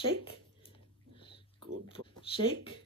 Shake. Good boy. Shake.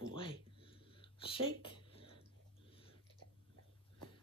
Good boy. Shake.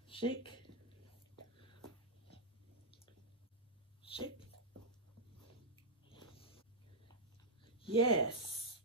Shake. Shake. Yes.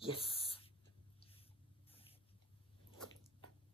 Yes.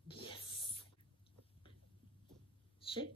Yes. Shake.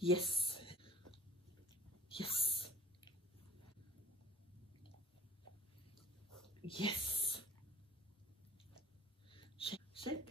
Yes. Yes. Yes. Shake. Shake.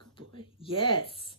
Good boy. Yes.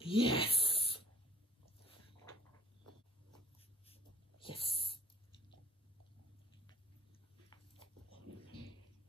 Yes. Yes.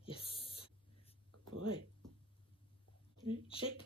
Yes. Good boy. Shake.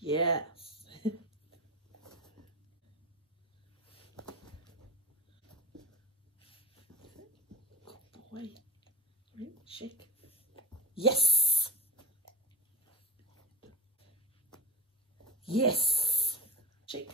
Yes. Good boy. Right, shake. Yes. Yes. Shake.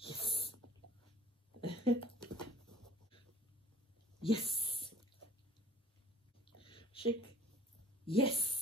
Yes. yes. Shake. Yes.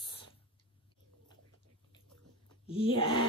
Yeah.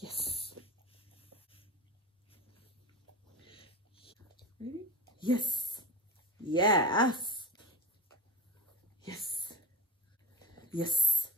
Yes. Ready? Yes. Yes. Yes. Yes.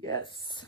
Yes.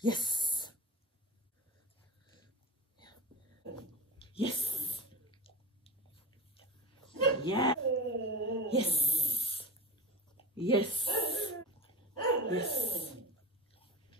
Yes. Yes. Yeah. Yes. Yes. Yes.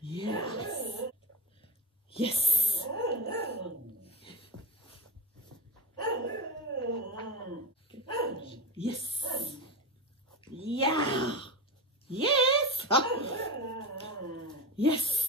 Yes. Yes. Yes. Yeah. Yes. Yes.